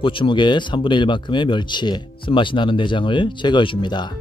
고추무게 3분의 1만큼의 멸치, 쓴맛이 나는 내장을 제거해 줍니다.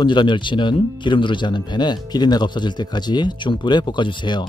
손질한 멸치는 기름 누르지 않은 팬에 비린내가 없어질 때까지 중불에 볶아주세요.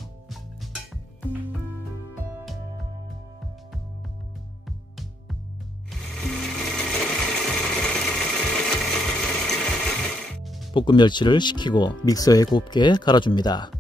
볶은 멸치를 식히고 믹서에 곱게 갈아줍니다.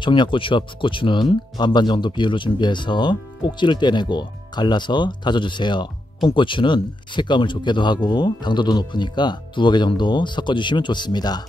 청양고추와 풋고추는 반반 정도 비율로 준비해서 꼭지를 떼내고 갈라서 다져주세요. 홍고추는 색감을 좋게도 하고 당도도 높으니까 두어 개 정도 섞어주시면 좋습니다.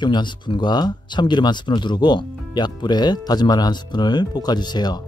식용유 한 스푼과 참기름 한 스푼을 두르고 약불에 다진 마늘 한 스푼을 볶아주세요.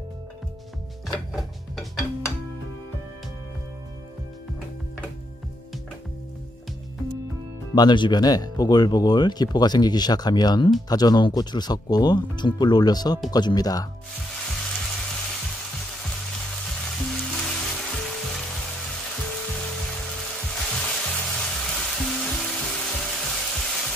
마늘 주변에 보글보글 기포가 생기기 시작하면 다져놓은 고추를 섞고 중불로 올려서 볶아줍니다.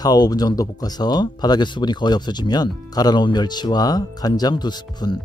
4, 5분 정도 볶아서 바닥에 수분이 거의 없어지면 갈아 놓은 멸치와 간장 2스푼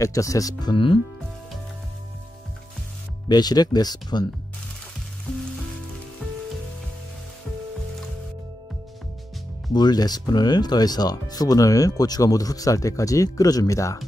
액젓 3스푼 매실액 4스푼 물 4스푼을 더해서 수분을 고추가 모두 흡수할 때까지 끓여줍니다.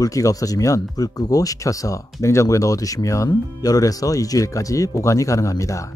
물기가 없어지면 불 끄고 식혀서 냉장고에 넣어 두시면 열흘에서 2주일까지 보관이 가능합니다.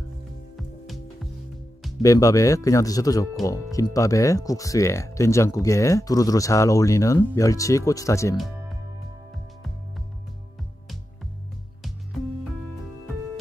맨밥에 그냥 드셔도 좋고 김밥에 국수에 된장국에 두루두루 잘 어울리는 멸치 고추다짐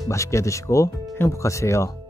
맛있게 드시고 행복하세요.